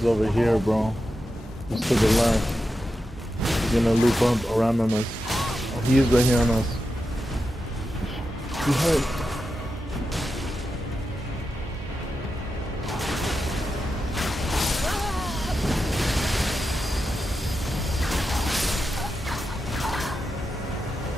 He's over here, bro. He's to the left. He's gonna loop up around on us. Oh, he is right here on us. He hurt.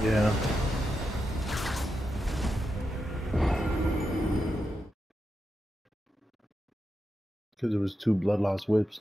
Yeah. Because there was two blood loss whips.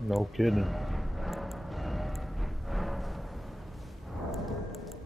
No kidding.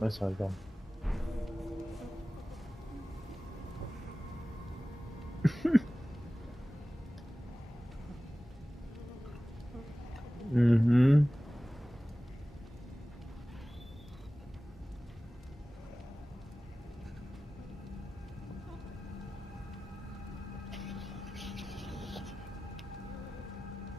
That's how I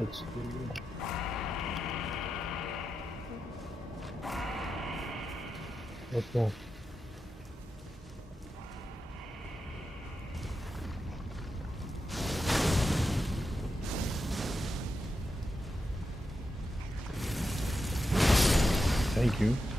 Let's do it. Let's go. Thank you.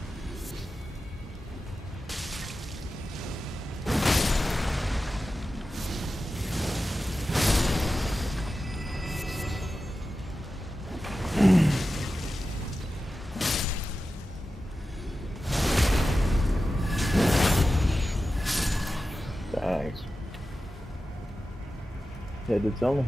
Jij doet hetzelfde.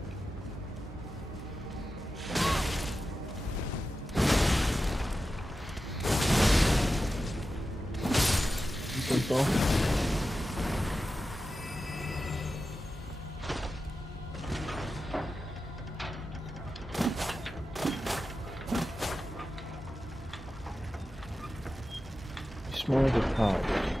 Small the power.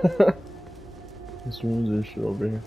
this one's this shit over here.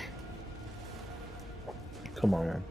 Come on, man.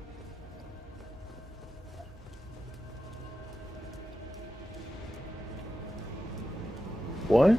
What?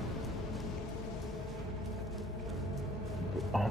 Oh,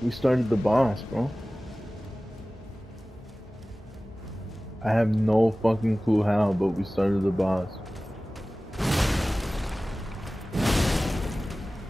we started the boss, bro. I have no fucking clue how, but we started the boss.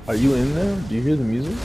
Are you in there? Do you hear the music?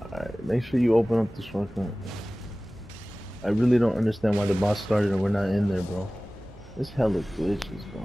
Alright, make sure you open up the shortcut. I really don't understand why the boss started and we're not in there, bro. This hella glitches, bro.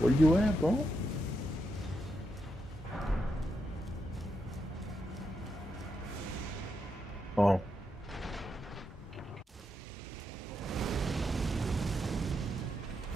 Where you at, bro?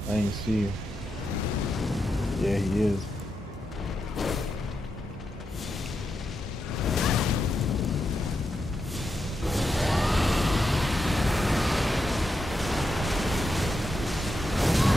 I ain't see you. Yeah, he is.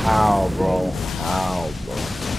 How, bro? How, bro?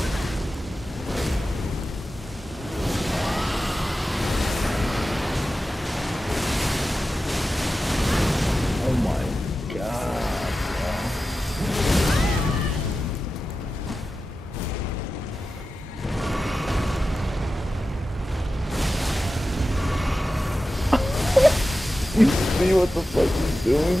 See what the fuck he's doing?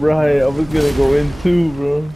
Right, I was gonna go in too, bro.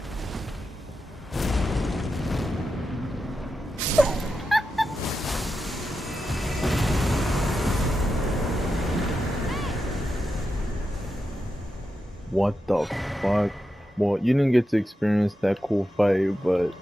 What the fuck? Well, you didn't get to experience that cool fight, but